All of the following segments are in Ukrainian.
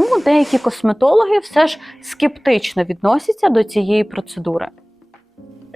чому деякі косметологи все ж скептично відносяться до цієї процедури?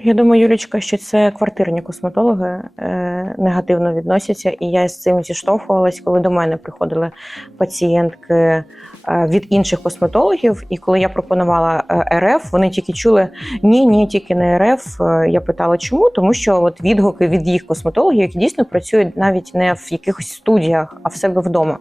Я думаю, Юлічка, що це квартирні косметологи е, негативно відносяться, і я з цим зіштовхувалась, коли до мене приходили пацієнтки е, від інших косметологів. І коли я пропонувала е, РФ, вони тільки чули ні, ні, тільки не РФ. Я питала, чому? Тому що от відгуки від їх косметологів, які дійсно працюють навіть не в якихось студіях, а в себе вдома.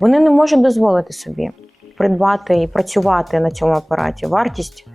Вони не можуть дозволити собі придбати і працювати на цьому апараті. Вартість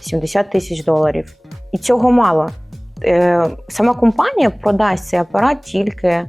70 тисяч доларів. І цього мало. Е, Сама компанія продасть цей апарат тільки е,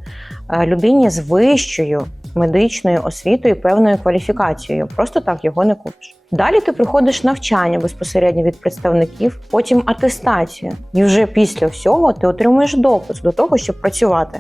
людині з вищою медичною освітою певною кваліфікацією. Просто так його не купиш. Далі ти приходиш навчання безпосередньо від представників, потім атестацію. І вже після всього ти отримуєш допуск до того, щоб працювати.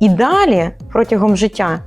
І далі протягом життя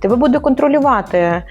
тебе буде контролювати е,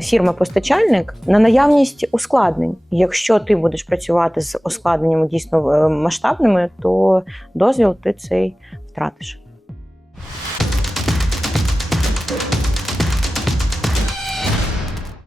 фірма-постачальник на наявність ускладнень. Якщо ти будеш працювати з ускладненнями дійсно е, масштабними, то дозвіл ти цей втратиш.